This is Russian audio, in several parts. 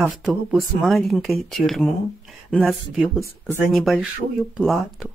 Автобус маленькой тюрьмой Нас вез за небольшую плату.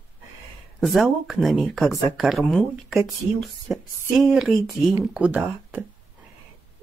За окнами, как за кормой, Катился серый день куда-то.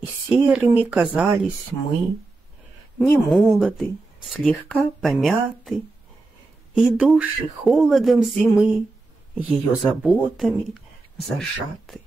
И серыми казались мы, Не молоды, слегка помяты, И души холодом зимы Ее заботами зажаты.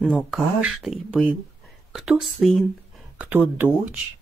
Но каждый был, кто сын, кто дочь,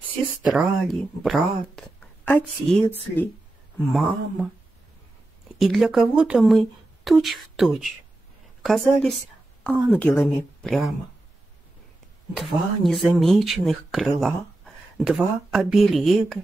Сестра ли, брат, отец ли, мама. И для кого-то мы точь-в-точь Казались ангелами прямо. Два незамеченных крыла, Два оберега,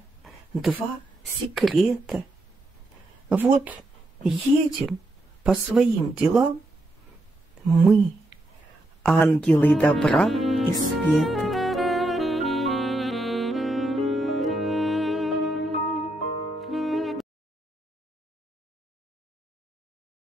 два секрета. Вот едем по своим делам Мы, ангелы добра и света.